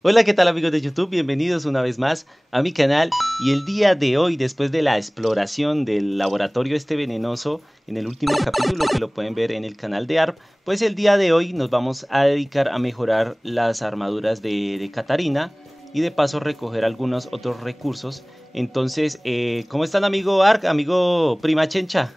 Hola, ¿qué tal amigos de YouTube? Bienvenidos una vez más a mi canal y el día de hoy, después de la exploración del laboratorio este venenoso en el último capítulo que lo pueden ver en el canal de ARP, pues el día de hoy nos vamos a dedicar a mejorar las armaduras de, de Catarina y de paso recoger algunos otros recursos. Entonces, eh, ¿cómo están amigo ARC, amigo Prima Chencha?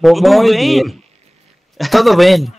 Muy bien. Todo bien.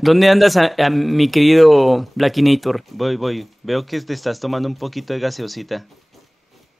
¿Dónde andas, a, a mi querido Blackinator? Voy, voy. Veo que te estás tomando un poquito de gaseosita.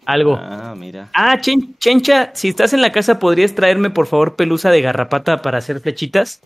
Algo. Ah, mira. Ah, Chen- Chencha, si estás en la casa, ¿podrías traerme, por favor, pelusa de garrapata para hacer flechitas?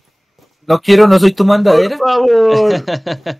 No quiero, no soy tu mandadera. favor.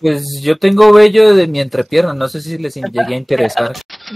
Pues yo tengo vello de mi entrepierna, no sé si les llegué a interesar.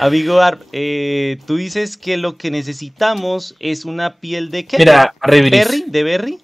Amigo Arp, eh, tú dices que lo que necesitamos es una piel de qué? Mira, ¿De Riveris. berry, de berry.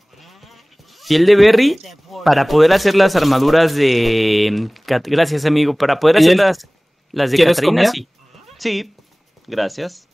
Piel de berry para poder hacer las armaduras de... Cat- Gracias, amigo. Para poder hacer las, las de ¿Quieres Catarina, comida? sí. Sí, gracias.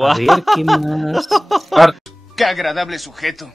A ver, ¿qué más? ¡Qué agradable sujeto!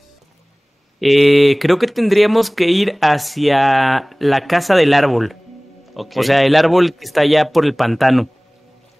Eh, creo que tendríamos que ir hacia la casa del árbol. O sea, el árbol que está allá por el pantano.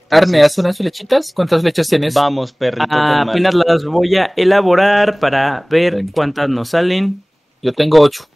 Ar, ¿me das unas flechitas? ¿Cuántas flechas tienes? vamos, perrito. Ah, apenas las voy a elaborar para ver cuántas nos salen. Yo tengo ocho.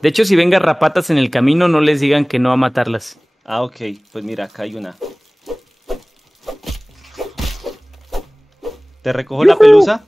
De hecho, si ven garrapatas en el camino, no les digan que no a matarlas. Ah, ok. Pues mira, acá hay una. ¿Te recojo la pelusa?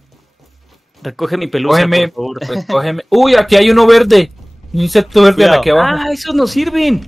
Recoge mi pelusa, Cógeme, por favor. pues, cógeme. Uy, aquí hay uno verde. Un insecto verde Cuidado. aquí abajo. Ah, esos nos sirven.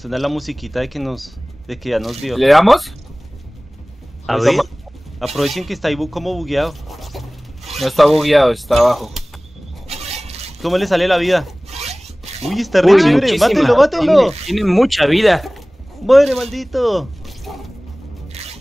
Suena la musiquita de que nos, de que ya nos dio. ¿Le damos? A ver. Aprovechen que está ahí como bugueado. No está bugueado, está abajo. ¿Cómo le sale la vida? Uy, está re Uy, chévere. Mátelo, mátelo. Tiene, tiene mucha vida. Muere, maldito.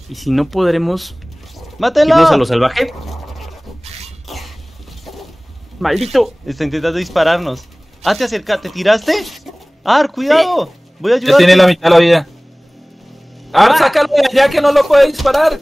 Y si no podremos Mátelo. irnos a lo salvaje. Maldito. Está intentando dispararnos. Ah, te acerca, ¿te tiraste? Ar, cuidado. Voy a Ya ayudar. tiene la mitad de la vida. Ah. sácalo de allá que no lo puede disparar.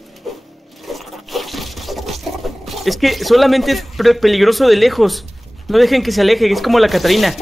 Es que solamente es peligroso de lejos. No dejen que se aleje, es como la Catarina.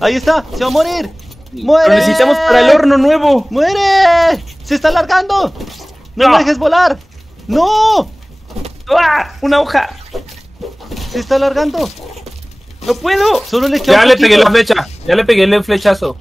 Ahí está, se va a morir. Lo ¡Muere! necesitamos para el horno nuevo. ¡Muere! ¡Se está alargando! ¡No, No. lo dejes volar! ¡No! ¡Ah! ¡Una hoja! ¡Se está alargando! ¡No puedo! Solo le queda Ya un le poquito. pegué la flecha. Ya le pegué el flechazo.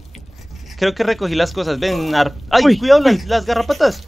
Creo que recogí las cosas. Ven, Ar. ¡Ay, Uy, cuidado uy. las, las garrapatas!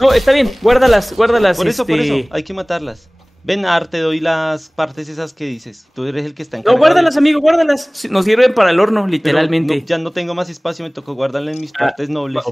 No, está bien, guárdalas, guárdalas. Por eso, por este- eso, hay que matarlas. Ven, Ar, te doy las partes esas que dices. Tú eres el que está No, encargado. guárdalas, amigo, guárdalas. Nos sirven para el horno, literalmente. no, ya no tengo más espacio, me tocó guardarla en mis Ah, partes nobles.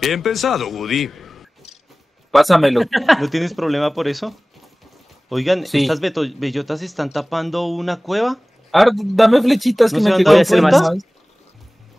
Bien pensado, Woody. Pásamelo. ¿No tienes problema por eso? Oigan, Sí. ¿estas bellotas están tapando una cueva? Ar, dame flechitas que ¿No me sin cuenta? más.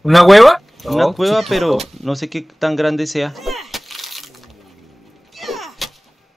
¿Una hueva? Una Oh, cueva, pero no sé qué tan grande sea.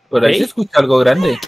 Por ahí se escucha algo grande.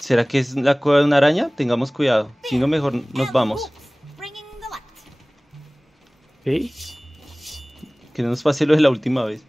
¿Será que es la cueva de una araña? Tengamos cuidado. Si no, mejor nos vamos. Ok. Que no nos pase lo de la última vez.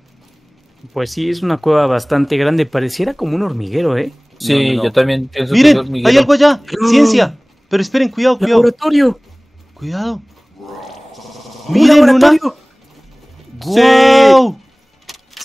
Pues sí, es una cueva bastante grande. Pareciera como un hormiguero, ¿eh? Sí, No, no, no. yo también pienso que es ¡Miren! hormiguero. ¡Hay algo allá! ¡Ciencia! Pero esperen, cuidado, cuidado. ¡Laboratorio! Cuidado. ¡Un ¡Miren una! ¡Guau!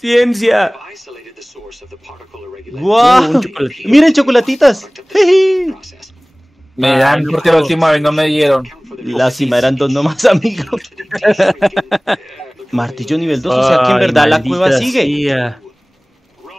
¡Ciencia! Chocolatito. ¡Miren, chocolatitas! ¡Jeje! Me Ay, dan porque la última vez no me dieron. Lástima, eran dos nomás, amigos. Martillo nivel 2, o sea que en verdad la cueva sigue.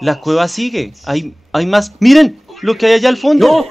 La cueva sigue. Hay, hay más. ¡Miren! Lo que hay allá al fondo. ¡No!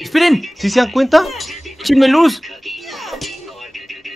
¡Esperen! ¿Sí se dan cuenta? ¡Échenme luz!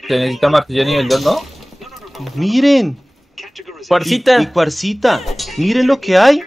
Se necesita martillo nivel 2, ¿no? Miren. ¡Cuarcita! Y, y cuarcita. Miren lo que hay.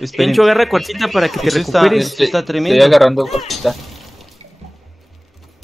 Esperen. Agarra cuarcita para que te Eso está- recuperes. Esto está tremendo. Estoy agarrando cosita.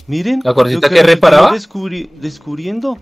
Miren. ¿La cuarcita que reparaba? descubri- descubriendo.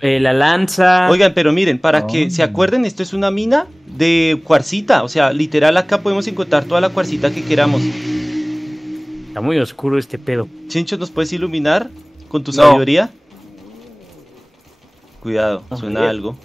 Eh, la lanza. Oigan, pero miren, para que se acuerden, esto es una mina de cuarcita. O sea, literal acá podemos encontrar toda la cuarcita que queramos. Está muy oscuro este pedo. Chincho, ¿nos puedes iluminar con tu No. sabiduría? Cuidado, A suena algo.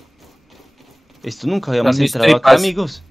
Esto nunca habíamos entrado acá, amigos.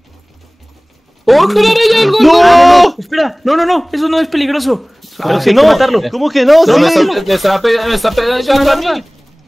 ¡Oh, claro, hay algo! ¡No! Espera, no, no, no, eso no es peligroso. Pero que sí, hay no? que matarlo. ¿Cómo que no? No, me, está, me está pegando, me está pegando a mí.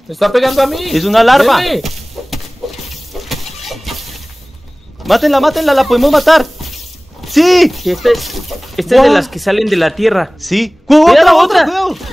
Me está pegando a mí. Es una larva. Dele. Mátenla, mátenla, la podemos matar. Sí. Esta es, esta es de las que salen de la tierra. Sí. Otra, Cuidado, otra, otra.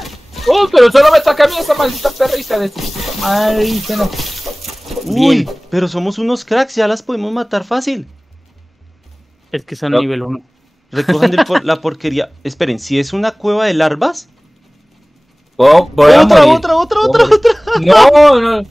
Oh, pero solo me ataca a mí esa maldita perrita de Maldita no. Uy, pero somos unos cracks, ya las podemos matar fácil. Es que son No. nivel 1. Recojan por- la porquería. Esperen, si es una cueva de larvas. Oh, voy a Otra, morir. otra, otra, otra, otra. No, no.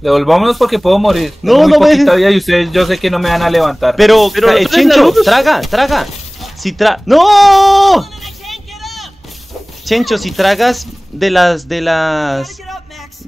Devolvámonos porque puedo morir. No, Tengo muy no me poquita dejes. vida y ustedes yo sé que no me van a levantar. Pero, Pero eh, ¿no traes la Chencho, luz? traga, traga. Si tra. ¡No! Chencho, si tragas de las de las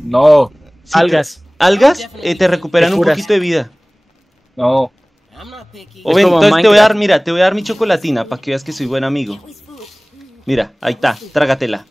No, si Algas. algas, eh, te recuperan Te un poquito de vida. no. O ven, entonces te voy a dar, mira, te voy a dar mi chocolatina para que veas que soy buen amigo. Mira, ahí está, trágatela.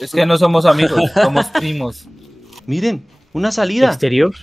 Es que no somos amigos, somos primos. Miren, una salida. Exterior.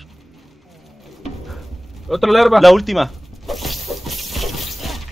Otra larva. La última.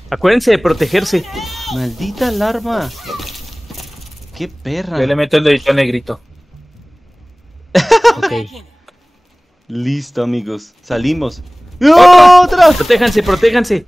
Acuérdense de protegerse. Maldita larva. Qué perra. Yo le meto el dedito al negrito. Ok. Listo, amigos. Salimos. ¡Otra! Protéjanse, protéjanse.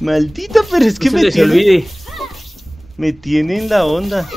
Maldita, pero es que No se me les tiene, olvide. me tiene en la onda.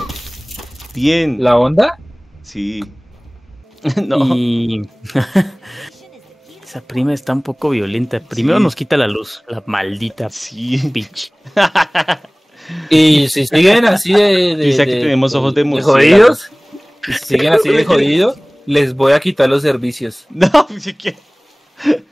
Bien. ¿La onda? Sí. no. Y. Esa prima está un poco violenta. Primero Sí. nos quita la luz. La maldita Sí. bitch. Y si siguen así de. de Dice que de- tenemos ojos de murciélago. jodidos. si siguen así de jodidos, les voy a quitar los servicios No, sí que.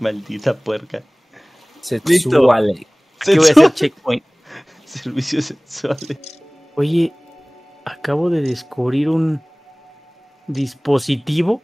Maldita puerca. sexuales. Aquí voy a hacer checkpoint. Servicios sexuales. Oye, acabo de descubrir un dispositivo.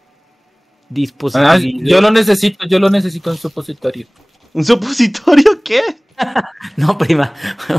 Dispositivo. Ah, yo lo necesito, yo lo necesito en supositorio. ¿Un supositorio qué? No, prima,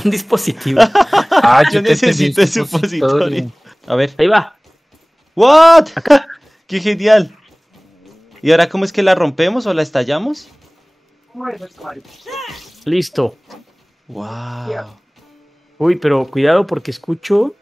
un dispositivo. Ah, Yo necesito el supositorio. A ver. Ahí va. ¿What? ¡Qué genial! ¿Y ahora cómo es que la rompemos o la estallamos? Listo. ¡Wow! Uy, pero cuidado porque escucho.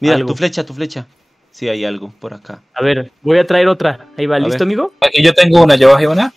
Mira, Algo. tu flecha, tu flecha. Sí, hay algo por acá. A ver, voy a traer otra. Ahí va, ¿listo, ver. amigo? Aquí yo tengo una, yo bajé una.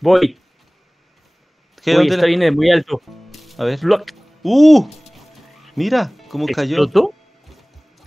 Voy. ¿Qué, Uy, está la- viene muy alto. A ver. Block. ¡Uh! Mira, cómo cayó. ¿Explotó?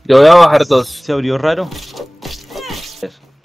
Yo voy a bajar dos. Se abrió raro.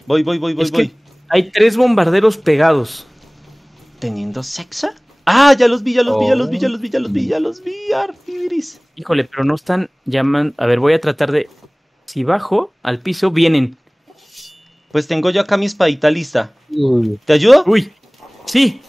Voy, voy, voy, voy, Es voy. que hay tres bombarderos pegados. ¿Teniendo sexo? Ah, ya los vi, ya los vi, ya los vi, Oh. ya los vi, ya los vi, ya los vi, Arfibiris. Híjole, pero no están llamando. A ver, voy a tratar de. Si bajo al piso, vienen. Pues tengo yo acá mi espadita lista. Uy. ¿Te ayudo? Uy, sí.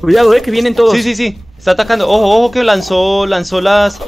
Cuidado, eh, que vienen todos. Sí, sí, sí. Está atacando. Ojo, ojo que lanzó, lanzó las.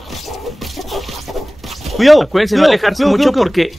Cuidado. Acuérdense de no alejarse cuidado, mucho cuidado. porque.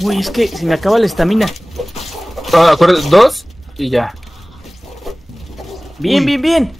Uy, es que se me acaba la estamina. Ah, acuerdo, dos y ya. Bien, Uy. bien, bien.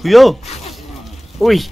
Cuidado. Uy,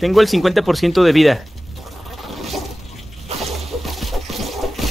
tengo el 50% de vida.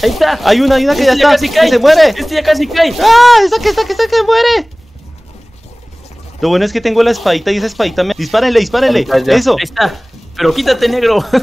Ahí está. Hay una, hay una que ya Este está. casi Que se muere. Este ya casi cae. ¡Ah! ¡Esa que está, que está, que muere! Lo bueno es que tengo la espadita y esa espadita me. Dispárenle, dispárenle. Ahí está. Eso. Ahí está. Pero quítate, negro.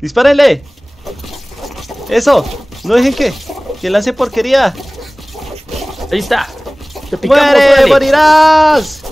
Dispárenle. Eso. No dejen que. Que lance porquería. Ahí está. Te picamos, ¡Muere! ¡Morirás!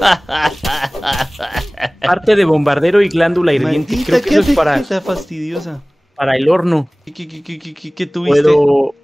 Parte de bombardero y glándula hirviente. Maldita, Creo que eso es para, fastidiosa. para el horno. ¿Qué, qué, qué, qué, qué, qué- qué tuviste? Puedo.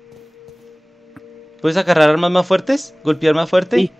¿Puedes agarrar armas más fuertes? ¿Golpear más fuerte? Sí.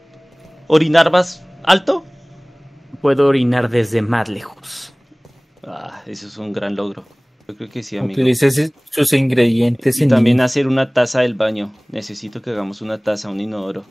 ¿Orinar más alto? Puedo orinar desde más lejos. Ah, eso es un gran logro. Yo creo que sí, amigo. Utilice ese- sus ingredientes Y en también mí. hacer una taza del baño. Necesito que hagamos una taza, un inodoro.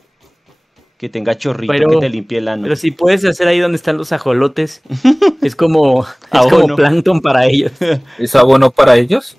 Que tenga chorrito, Pero- que te limpie el ano. Pero si puedes hacer ahí donde están los ajolotes, es como, es Abono. como plancton para ellos. ¿Es abono para ellos?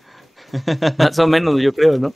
Más o menos, yo creo, ¿no?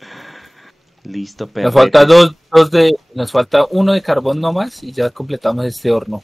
Listo, pero. Nos falta dos, dos de, nos falta uno de carbón nomás y ya completamos este horno.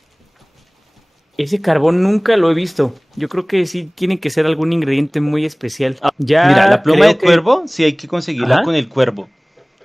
Ese carbón nunca lo he visto. Yo creo que sí tiene que ser algún ingrediente muy especial. Ya Mira, la pluma de que- cuervo, sí hay que conseguirla Ajá. con el cuervo.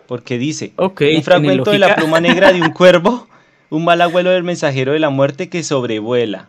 Porque dice, un fragmento de la pluma negra de un cuervo, un mal abuelo del mensajero de la muerte que sobrevuela.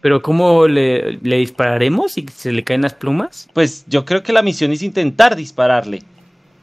Pero ¿cómo le, le dispararemos si se le caen las plumas? Pues yo creo que la misión es intentar dispararle.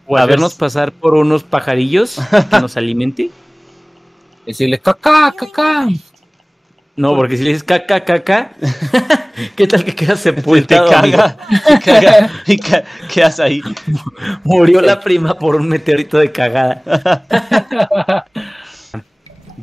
¿O A ver hacernos si- pasar por unos pajarillos que nos alimente? Decirle caca, caca. No, porque si le dices caca, caca, ¿qué tal que quedas Te, te sepultado? amigo? caga, te caga y ca- quedas ahí. Murió la prima por un meteorito de cagada.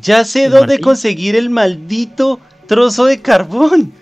Ya sé ¿El dónde conseguir el maldito trozo de carbón.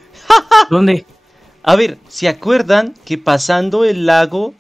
¿Dónde? A ver, ¿se acuerdan que pasando el lago,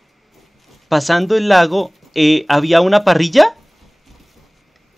pasando el lago, eh, había una parrilla?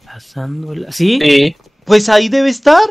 Pasando la... ¿Sí? Sí. Pues ahí debe estar.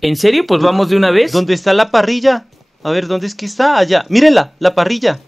¿En serio? Pues vamos de una vez. ¿Dónde está la parrilla? A ver, ¿dónde es que está? Allá. Mírenla, la parrilla.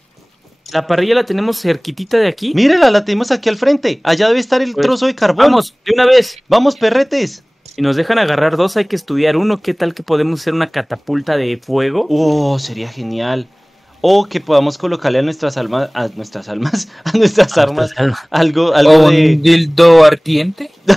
La parrilla la tenemos cerquitita de aquí. Mírenla, la tenemos aquí al frente. Allá debe estar el Pues, trozo de carbón. Vamos, de una vez. Vamos, perretes. Si nos dejan agarrar dos, hay que estudiar uno. ¿Qué tal que podemos hacer una catapulta de fuego? Oh, sería genial. O que podamos colocarle a nuestras almas, a nuestras almas, a nuestras armas, algo, algo O de un dildo ardiente.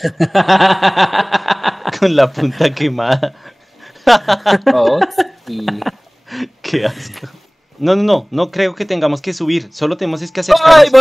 con la punta quemada. Oh, sí. Qué asco. No, no, no, no creo que tengamos que subir. Solo tenemos es que acercarnos.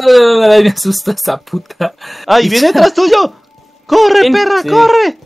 Ay, me asusta esa puta. ¡Ay, viene detrás tuyo! ¡Corre, Ven, perra, sí. corre!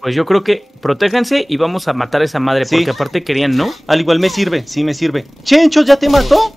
Pues yo creo que protéjanse y vamos a matar a esa madre. Sí. Porque aparte querían, ¿no? Al igual me sirve, sí me sirve. ¡Chencho, ya te mató!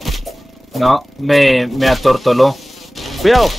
No, me, me atortoló. Cuidado.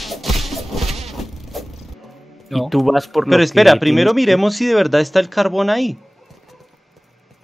No. Y tú vas por lo Pero que espera, primero que- miremos si de verdad está el carbón ahí.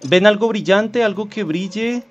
¿Ven algo brillante, algo que brille?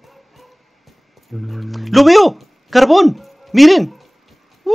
Mm, ¡Lo veo! ¡Carbón! ¡Miren! ¡Uh!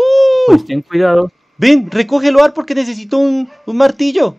Pues ten cuidado. Ven, recógelo, Ar, porque necesito un, un martillo.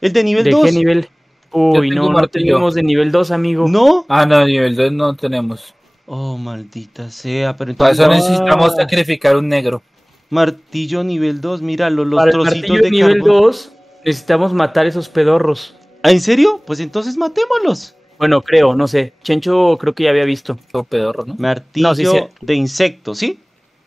El de nivel ¿De 2. qué nivel? Uy, no, no tenemos de nivel 2, amigo. ¿No? Ah, no, nivel 2 no tenemos. Oh, maldita sea, pero Para entonces... eso necesitamos sacrificar un negro. Martillo nivel 2, míralo, los Para el trocitos martillo de nivel carbón. 2 necesitamos matar esos pedorros. ¿Ah, en serio? Pues entonces matémoslos. Bueno, creo, no sé. Chencho creo que ya había visto Todo pedorro, ¿no? Martillo No, sí, sí. de insecto, ¿sí?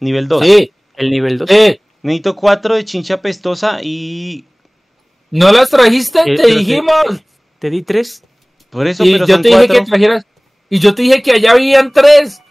Nivel 2. Sí, el nivel 2. sí. Necesito 4 de chincha pestosa y... ¿No las trajiste? Eh, te dijimos. Te di 3. Por eso, Y pero yo son te dije cuatro. que trajeras. Y yo te dije que allá habían tres.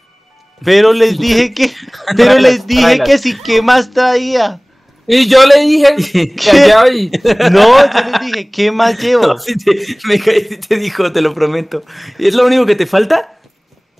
Pero les dije que... Pero les dije que sí, ¿qué más traía? Y yo le dije que. No, yo les dije, ¿qué más llevo? Te, me caí, sí te dijo, te lo prometo. ¿Y es lo único que te falta?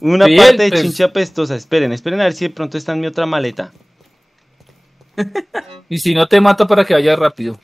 Una Sí, parte de pues. chincha pestosa. Esperen, esperen a ver si de pronto está en mi otra maleta. Y si no te mato para que vayas rápido.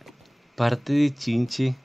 Parte de chinche.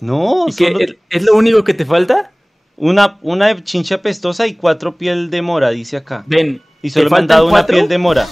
No, ¿Y qué, solo- es, es lo único que te falta? Una, una de chincha pestosa y cuatro piel de mora, dice acá. Ven. Y ¿te solo me han dado una piel de mora.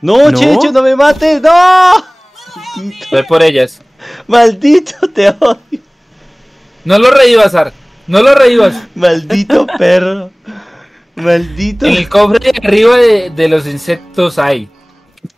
No, ¿No? Checho, no me mates, no. Ve por ellas. Maldito, te odio. No lo reíbas, Ar. No lo reíbas. Maldito perro. Maldito. En el cofre de arriba de, de los insectos hay.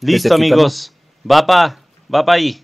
Listo, amigos. Va pa, va pa ahí.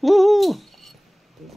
Uh,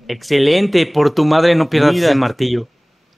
Excelente, por tu madre no pierdas Mira. ese martillo.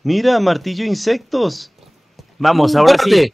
Mira, martillo de insectos. Vamos, ahora sí.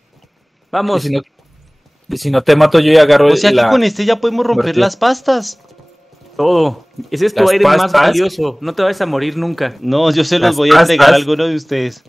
Vamos. si, no, y si no te mato yo y agarro O sea que con este ya podemos romper Martillo. las pastas. Todo. Ese es tu Las aire más valioso. No te vas a morir nunca. No, yo se los Las voy a entregar a alguno de ustedes.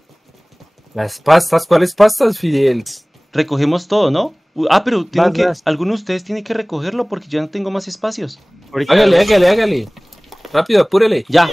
Las pastas. ¿Cuáles pastas, Fidel? Recogemos todo, ¿no? Ah, pero tienen que, alguno de ustedes tiene que recogerlo porque ya no tengo más espacios. Ahorita- Hágale, hágale, hágale. Rápido, apúrele. Ya,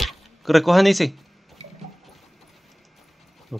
recojan ese.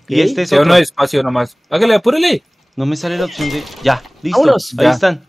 Y este es otro. uno de espacio nomás. Hágale, apúrele. No me sale la opción de. Ya, listo. Vámonos. Ahí Ya. están.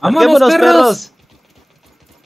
¡Vámonos, perros!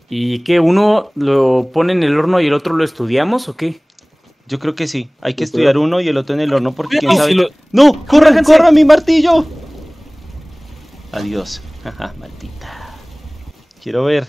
¿Y qué? ¿Uno lo pone en el horno y el otro lo estudiamos o qué? Yo creo que sí. Hay que Sí, estudiar uno y el otro en el horno porque quién Y sabe. si lo- ¡No! ¡Corran, Córranse. corran mi martillo! Adiós. Jaja, maldita. Quiero ver.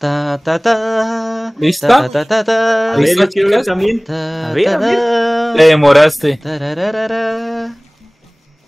Ta ta ta. ¿Lista? Ta ta ta ta. A ver, ¿Listo, yo quiero ver también. Ta, A ver, a ver. ta, Te demoraste.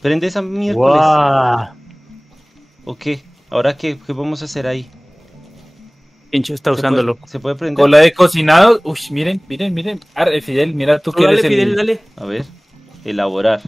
Prende esa miércoles. ¡Guau! Ok. ¿Ahora qué? ¿Qué vamos a hacer ahí? Chencho está ¿Se puede- usándolo. ¿Se puede prender? Cola de cocinado. Uy, miren, miren, miren. Ar, eh, Fidel, mira tú que Dale, eres el... Fidel, dale. A ver. Elaborar.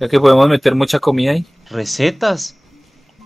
Ya que podemos meter mucha comida ahí. Recetas.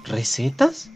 ¿Recetas?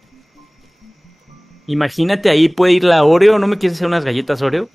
Imagínate, ahí puede ir la Oreo. ¿No me quieres hacer unas galletas Oreo?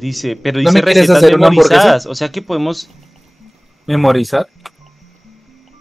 Dice, pero ¿No dice recetas hacer una hamburguesa? memorizadas. O sea que podemos Memorizar.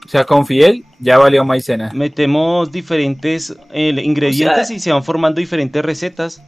O sea, con fiel ya valió maicena. metemos diferentes eh, ingredientes O sea- y se van formando diferentes recetas.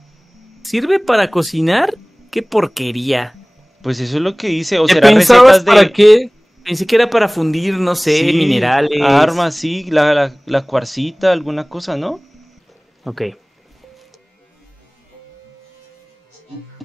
¿Sirve para cocinar? ¡Qué porquería! Pues eso es lo que dice. O ¿Qué será pensabas recetas de para qué? Pensé que era para fundir, no sé, sí, minerales. armas, sí, la, la, la cuarcita, alguna cosa, ¿no? Ok.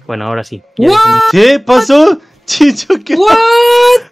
Bueno, ahora sí. ¿Qué pasó? Chicho, ¿qué ¿What?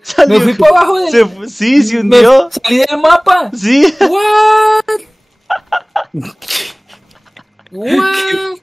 salió? Me fui para abajo del... Se sí, se me hundió. salí del mapa. Sí. What? What?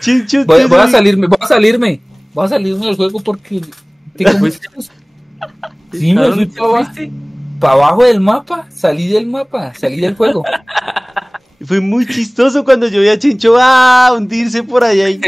Chincho, Voy, te- voy a salirme, voy a salirme. Voy a salirme del juego porque tengo muchos- Sí, ¿A me fui para abajo, para abajo del mapa. Salí del mapa, salí del juego. Fue muy chistoso cuando yo vi a Chincho ah, hundirse por allá. y-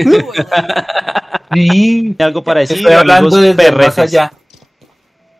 Sí. Algo para decir, Estoy hablando amigos desde el más allá.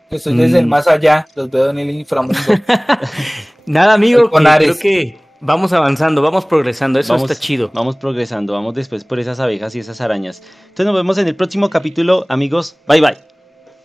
Estoy desde el Mm. más allá. Los veo en el inframundo. Nada, amigo, Con que Ares. creo que vamos avanzando, vamos progresando. Eso Vamos, está chido. Vamos progresando, vamos después por esas abejas y esas arañas. Entonces nos vemos en el próximo capítulo, amigos. Bye bye.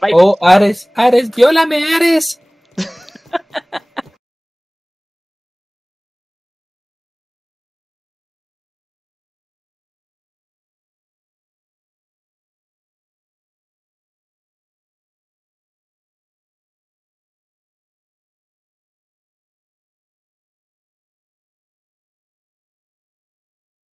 Bye. Oh, Ares, Ares, viólame, Ares.